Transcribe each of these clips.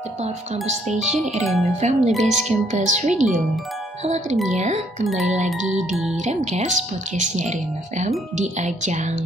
The Power of Campus Station RMFM The Best Campus Radio. Halo Akademia, kembali lagi di Remcast, podcastnya RMFM di ajang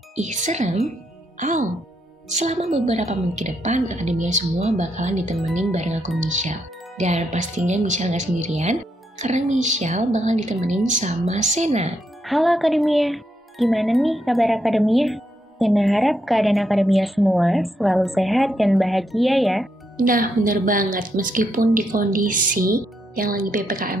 Ih Serem. Oh, selama beberapa menit ke depan, Akademia semua bakalan ditemenin bareng aku Michelle. Dan pastinya Michelle nggak sendirian, karena Michelle bakal ditemenin sama Sena. Halo Akademia, gimana nih kabar Akademia? Sena harap keadaan Akademia semua selalu sehat dan bahagia ya. Nah, bener banget. Meskipun di kondisi yang lagi PPKM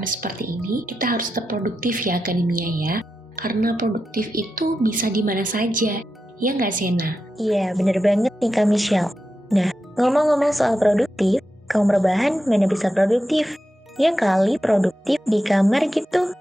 seperti ini, kita harus tetap produktif ya akademia ya. Karena produktif itu bisa di mana saja. Ya nggak Sena? Iya, bener banget nih Kak Michelle. Nah, ngomong-ngomong soal produktif, kaum rebahan mana bisa produktif? Ya kali produktif di kamar gitu.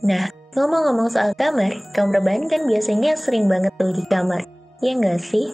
Nah, ngomong-ngomong soal kamar, kaum rebahan kan biasanya sering banget tuh di kamar. Ya nggak sih?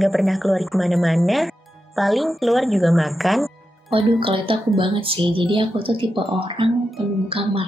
Nggak pernah keluar ke mana-mana, paling keluar juga makan. Waduh, kalau itu aku banget sih. Jadi aku tuh tipe orang penuh kamar.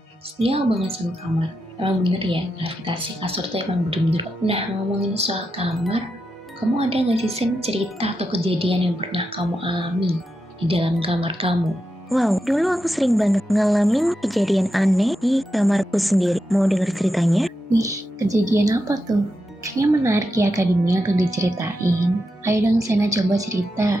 Setia banget sama kamar. Emang bener ya, gravitasi kasur tuh emang bener-bener. Nah, ngomongin soal kamar, kamu ada gak sih Sen cerita atau kejadian yang pernah kamu alami di dalam kamar kamu? Wow, dulu aku sering banget ngalamin kejadian aneh di kamarku sendiri. Mau denger ceritanya? Wih, kejadian apa tuh? Kayaknya menarik ya akademia untuk diceritain. Ayo dong Sena coba cerita,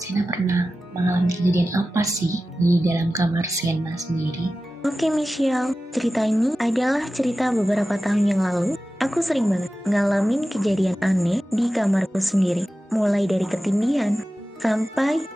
Sena pernah mengalami kejadian apa sih di dalam kamar Sena sendiri? Oke Michelle, cerita ini adalah cerita beberapa tahun yang lalu. Aku sering banget ngalamin kejadian aneh di kamarku sendiri. Mulai dari ketindihan, sampai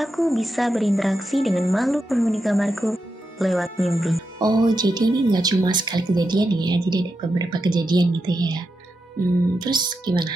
aku bisa berinteraksi dengan makhluk penghuni kamarku lewat mimpi. Oh, jadi ini nggak cuma sekali kejadian ya, jadi ada beberapa kejadian gitu ya. Hmm, terus gimana?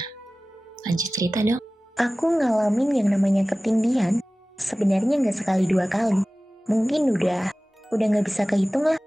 Lanjut cerita dong. Aku ngalamin yang namanya ketindihan sebenarnya nggak sekali dua kali. Mungkin udah udah nggak bisa kehitung lah.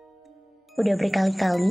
Udah berkali-kali.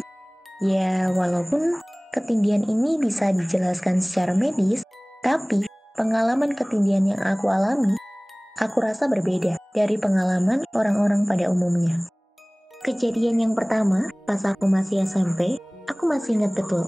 Ya walaupun ketindihan ini bisa dijelaskan secara medis, tapi pengalaman ketindihan yang aku alami, aku rasa berbeda dari pengalaman orang-orang pada umumnya. Kejadian yang pertama, pas aku masih SMP, aku masih ingat betul.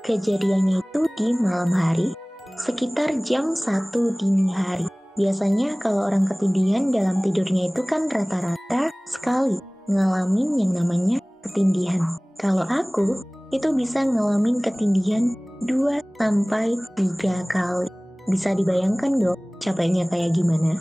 Kejadiannya itu di malam hari, sekitar jam 1 dini hari. Biasanya kalau orang ketindihan dalam tidurnya itu kan rata-rata sekali ngalamin yang namanya ketindihan. Kalau aku, itu bisa ngalamin ketindihan 2 sampai 3 kali. Bisa dibayangkan dong capeknya kayak gimana?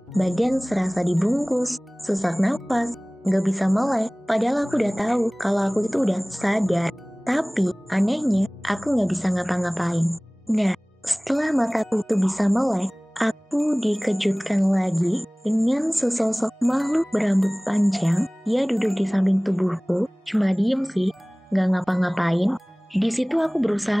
Badan serasa dibungkus, susah nafas, nggak bisa melek. Padahal aku udah tahu kalau aku itu udah sadar. Tapi anehnya, aku nggak bisa ngapa-ngapain. Nah, setelah mataku itu bisa melek, aku dikejutkan lagi dengan sesosok makhluk berambut panjang. Dia duduk di samping tubuhku, cuma diem sih, nggak ngapa-ngapain. Di situ aku berusaha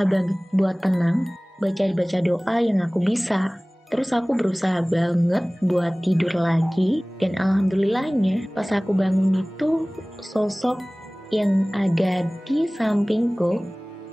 banget buat tenang, baca-baca doa yang aku bisa. Terus aku berusaha banget buat tidur lagi, dan alhamdulillahnya pas aku bangun itu sosok yang ada di sampingku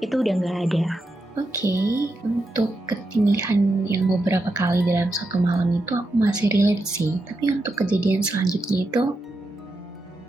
itu udah nggak ada. Oke, okay, untuk ketindihan yang beberapa kali dalam satu malam itu aku masih relate sih. Tapi untuk kejadian selanjutnya itu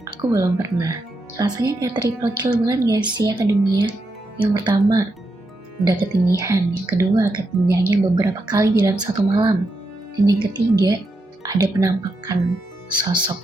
aku belum pernah. Rasanya kayak triple kill bukan gak sih akademia? Yang pertama, udah ketindihan. Yang kedua, ketindihannya beberapa kali dalam satu malam. Dan yang ketiga, ada penampakan sosok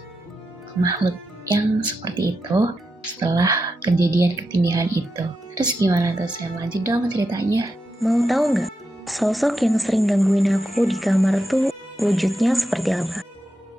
makhluk yang seperti itu setelah kejadian ketindihan itu. Terus gimana tuh saya lanjut dong ceritanya? Mau tahu nggak? Sosok yang sering gangguin aku di kamar tuh wujudnya seperti apa?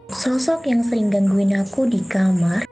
Sosok yang sering gangguin aku di kamar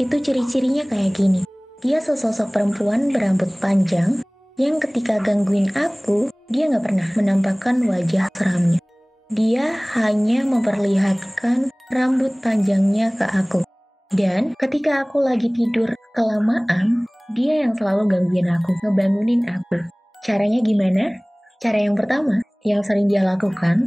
itu ciri-cirinya kayak gini. Dia sesosok perempuan berambut panjang yang ketika gangguin aku, dia nggak pernah menampakkan wajah seramnya. Dia hanya memperlihatkan rambut panjangnya ke aku. Dan ketika aku lagi tidur kelamaan, dia yang selalu gangguin aku, ngebangunin aku. Caranya gimana? Cara yang pertama, yang sering dia lakukan,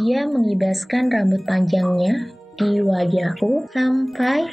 dia mengibaskan rambut panjangnya di wajahku sampai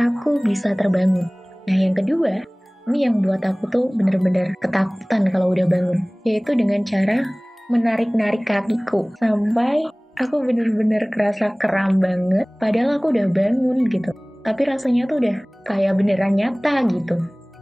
aku bisa terbangun. Nah yang kedua, ini yang buat aku tuh bener-bener ketakutan kalau udah bangun, yaitu dengan cara menarik-narik kakiku sampai aku bener-bener kerasa kram banget, padahal aku udah bangun gitu. Tapi rasanya tuh udah kayak beneran nyata gitu.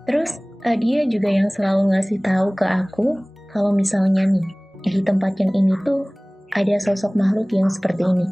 Terus uh, dia juga yang selalu ngasih tahu ke aku kalau misalnya nih di tempat yang ini tuh ada sosok makhluk yang seperti ini.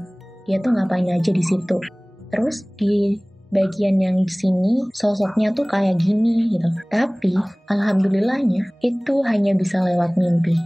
dia tuh ngapain aja di situ. Terus di bagian yang di sini sosoknya tuh kayak gini gitu. Tapi alhamdulillahnya itu hanya bisa lewat mimpi.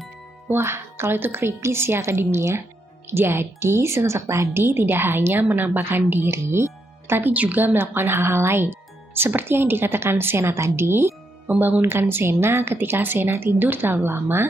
Wah, kalau itu creepy sih akademia. Jadi, sosok tadi tidak hanya menampakkan diri, tapi juga melakukan hal-hal lain. Seperti yang dikatakan Sena tadi, membangunkan Sena ketika Sena tidur terlalu lama,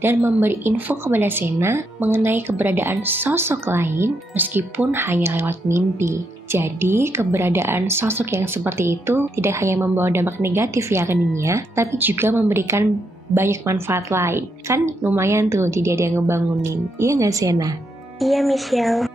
dan memberi info kepada Sena mengenai keberadaan sosok lain meskipun hanya lewat mimpi. Jadi, keberadaan sosok yang seperti itu tidak hanya membawa dampak negatif ya akademia, tapi juga memberikan banyak manfaat lain. Kan lumayan tuh jadi ada yang ngebangunin. Iya nggak Sena? Iya Michelle.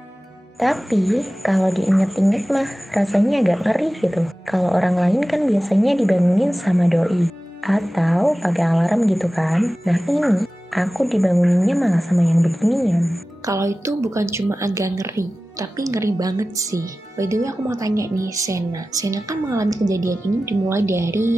Tapi kalau diinget-inget mah rasanya agak ngeri gitu. Kalau orang lain kan biasanya dibangunin sama doi atau pakai alarm gitu kan. Nah ini aku dibanguninnya malah sama yang beginian. Kalau itu bukan cuma agak ngeri, tapi ngeri banget sih. By the way, aku mau tanya nih, Sena. Sena kan mengalami kejadian ini dimulai dari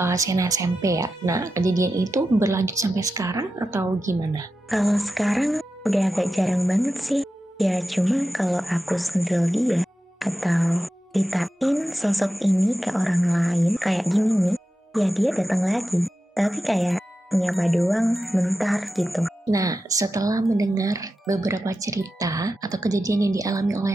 uh, Sena SMP ya. Nah, kejadian itu berlanjut sampai sekarang atau gimana? Kalau sekarang udah agak jarang banget sih. Ya cuma kalau aku sentil dia atau ceritain sosok ini ke orang lain kayak gini nih, ya dia datang lagi. Tapi kayak nyapa doang bentar gitu. Nah, setelah mendengar beberapa cerita atau kejadian yang dialami oleh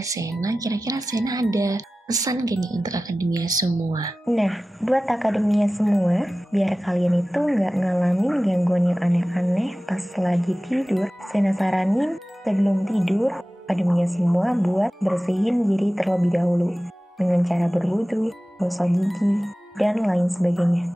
Sena, kira-kira Sena ada pesan gak nih untuk akademia semua? Nah, buat akademia semua, biar kalian itu nggak ngalamin gangguan yang aneh-aneh pas lagi tidur, Sena saranin sebelum tidur, akademia semua buat bersihin diri terlebih dahulu dengan cara berwudu, gosok gigi, dan lain sebagainya.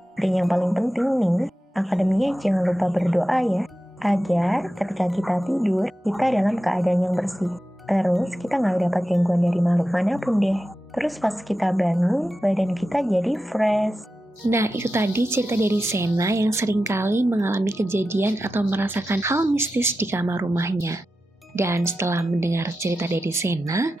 Dan yang paling penting nih, Akademinya jangan lupa berdoa ya, agar ketika kita tidur, kita dalam keadaan yang bersih. Terus kita nggak dapat gangguan dari makhluk mana pun deh. Terus pas kita bangun, badan kita jadi fresh. Nah, itu tadi cerita dari Sena yang sering kali mengalami kejadian atau merasakan hal mistis di kamar rumahnya. Dan setelah mendengar cerita dari Sena,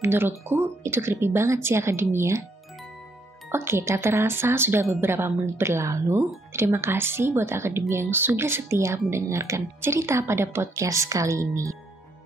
menurutku itu creepy banget sih akademia. Oke, tak terasa sudah beberapa menit berlalu. Terima kasih buat Akademi yang sudah setia mendengarkan cerita pada podcast kali ini.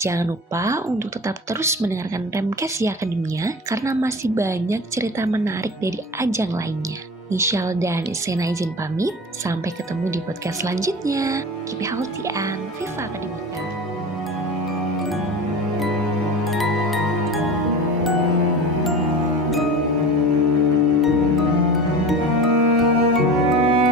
Jangan lupa untuk tetap terus mendengarkan Remcast ya Akademia karena masih banyak cerita menarik dari ajang lainnya. Michelle dan Sena izin pamit. Sampai ketemu di podcast selanjutnya. Keep healthy and Viva Akademika.